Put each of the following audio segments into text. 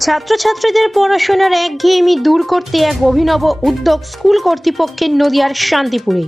ছাত্রছাত্রীদের পড়াশোনার একঘেয়েমি দূর করতে এক অভিনব উদ্যোগ স্কুল কর্তৃপক্ষের নদিয়ার শান্তিপুরে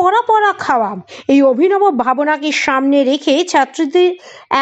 পড়া পড়া খাওয়া। এই অভিনব ভাবনাকে সামনে রেখে ছাত্রীদের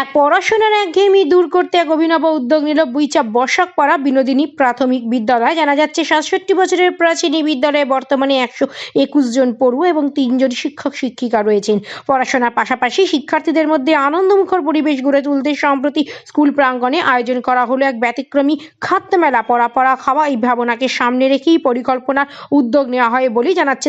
এক পড়াশোনার একঘেয়েমি দূর করতে এক অভিনব উদ্যোগ নিল বুইচা বর্ষাকপাড়া বিনোদিনী প্রাথমিক বিদ্যালয়। জানা যাচ্ছে, সাতষট্টি বছরের প্রাচীন এই বিদ্যালয়ে বর্তমানে একশো একুশ জন পড়ুয়া এবং তিনজন শিক্ষক, শিক্ষিকা রয়েছেন। পড়াশোনার পাশাপাশি শিক্ষার্থীদের মধ্যে আনন্দমুখর পরিবেশ গড়ে তুলতে সম্প্রতি স্কুল প্রাঙ্গণে আয়োজন করা হলো এক ব্যতিক্রমী খাদ্য মেলা পড়া পড়া খাওয়া এই ভাবনাকে সামনে রেখেই পরিকল্পনার উদ্যোগ নেওয়া হয় বলেই জানাচ্ছে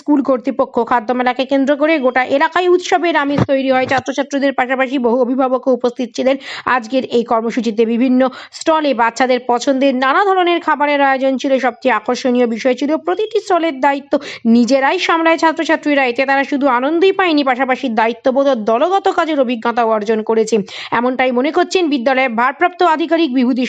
স্কুল কর্তৃপক্ষ। খাদ্য মেলাকে কেন্দ্র করে গোটা এলাকায় উৎসবের আমেজ তৈরি হয়। ছাত্রছাত্রীদের পাশাপাশি বহু অভিভাবকও উপস্থিত ছিলেন। আজকের এই কর্মসূচিতে বিভিন্ন স্টলে বাচ্চাদের পছন্দের নানা ধরনের খাবারের আয়োজন ছিল। সবচেয়ে আকর্ষণীয় বিষয় ছিল, প্রতিটি স্টলের দায়িত্ব নিজেরাই সামলায় ছাত্রছাত্রীরা। এতে তারা শুধু আনন্দই পায়নি, পাশাপাশি দায়িত্ববোধ দলগত কাজের অভিজ্ঞতা অর্জন করেছে। এমনটাই মনে করছেন বিদ্যালয়ের ভারপ্রাপ্ত আধিকারিক বিভূতি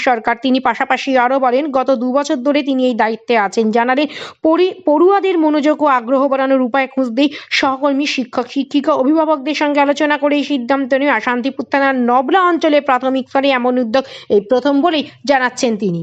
সরকার। তিনি পাশাপাশি আরও বলেন, গত দু বছর ধরে তিনি এই দায়িত্বে আছেন। জানালেন পড়ুয়াদের মনোযোগ ও আগ্রহ বাড়ানোর উপায় খুঁজতেই সহকর্মী, শিক্ষক, শিক্ষিকা, অভিভাবকদের সঙ্গে আলোচনা করে এই সিদ্ধান্ত নেওয়া শান্তিপুর থানার নবলা অঞ্চলে প্রাথমিক স্তরে এমন উদ্যোগ এই প্রথম বলেই জানাচ্ছেন তিনি।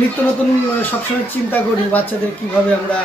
নিত্য নতুন সবসময় চিন্তা করি বাচ্চাদের কীভাবে আমরা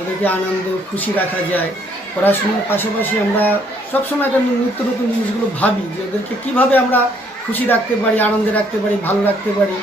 ওদেরকে আনন্দ, খুশি রাখা যায়। পড়াশোনার পাশাপাশি আমরা সবসময় একটা নিত্য নতুন জিনিসগুলো ভাবি যে ওদেরকে কীভাবে আমরা খুশি রাখতে পারি, আনন্দে রাখতে পারি, ভালো রাখতে পারি।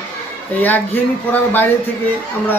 এই একঘেয়েমি পড়ার বাইরে থেকে আমরা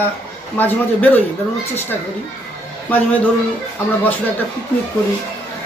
মাঝে মাঝে বেরোই, বেরোনোর চেষ্টা করি। মাঝে মাঝে ধরুন আমরা বছরে একটা পিকনিক করি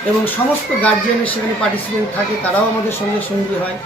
এবং সমস্ত গার্জিয়ানের সেখানে পার্টিসিপেন্ট থাকে, তারাও আমাদের সঙ্গে সঙ্গী হয়।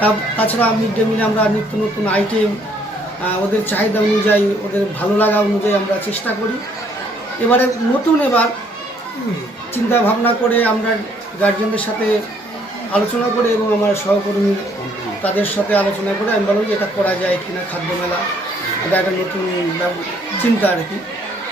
তা- তাছাড়া মিড ডে মিলে আমরা নিত্য নতুন আইটেম ওদের চাহিদা অনুযায়ী, ওদের ভালো লাগা অনুযায়ী আমরা চেষ্টা করি। এবারে নতুন এবার চিন্তা ভাবনা করে আমরা গার্জেনদের সাথে আলোচনা করে এবং আমার সহকর্মী তাদের সাথে আলোচনা করে আমি বললাম এটা করা যায় কিনা খাদ্য মেলা। এটা একটা নতুন চিন্তা আর কি।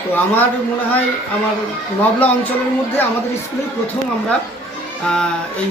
তো আমার মনে হয় আমার নবলা অঞ্চলের মধ্যে আমাদের স্কুলেই প্রথম আমরা এই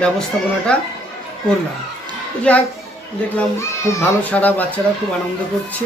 ব্যবস্থাপনাটা করলাম। যাই দেখলাম খুব ভালো সারা বাচ্চারা খুব আনন্দ করছে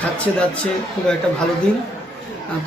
খাচ্ছে দাচ্ছে খুব একটা ভালো দিন।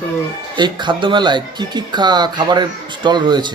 তো এই খাদ্য মেলায় কি কি খা- খাবারের স্টল রয়েছে?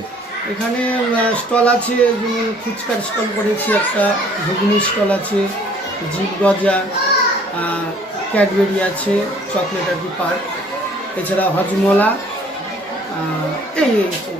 এখানে স্টল আছে যেমন ফুচকার স্টল করেছি একটা ঘুগনি স্টল আছে জিপ গজা ক্যাডবেরি আছে চকলেট আর কি পার্ক এছাড়া হজমলা এই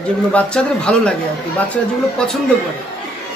যেগুলো বাচ্চাদের ভালো লাগে আর কি বাচ্চারা যেগুলো পছন্দ করে।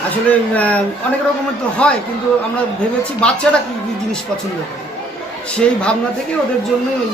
আসলে অনেক রকমের তো হয় কিন্তু আমরা ভেবেছি বাচ্চারা কী কী জিনিস পছন্দ করে। সেই ভাবনা থেকে ওদের জন্য ওই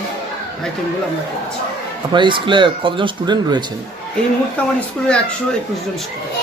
আইটেমগুলো আমরা করেছি। আপনার স্কুলে কতজন স্টুডেন্ট রয়েছেন? এই মুহূর্তে আমার স্কুলে একশো একুশ জন স্টুডেন্ট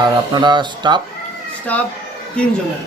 আর আপনারা স্টাফ স্টাফ তিনজনের।